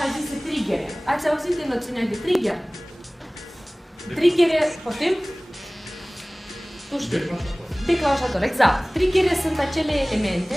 așa zise triggere. Ați auzit de noțiunea de trigger? Triggere, poftim? Nu știu. Declanșator, exact. Triggere sunt acele elemente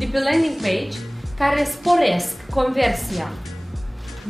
de pe landing page care sporesc conversia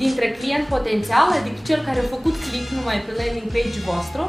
dintre client potențial, adică cel care a făcut click numai pe landing page vostru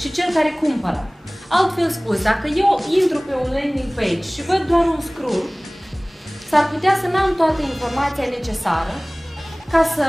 și cel care cumpără. Altfel spus, dacă eu intru pe un landing page și văd doar un scroll, s-ar putea să n-am toată informația necesară ca să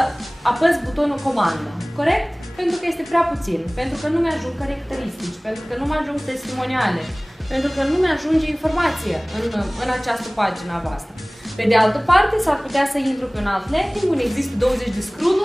apăs butonul comandă. Corect? Pentru că este prea puțin, pentru că nu mi-ajung caracteristici, pentru că nu mi-ajung testimoniale, pentru că nu mi-ajunge informație în, în această pagină a voastră. Pe de altă parte, s-ar putea să intru pe un alt landing unde există 20 de scroll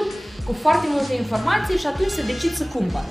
cu foarte multe informații și atunci să decid să cumpăr.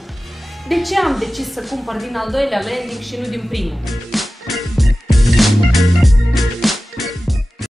De ce am decis să cumpăr din al doilea landing și nu din primul?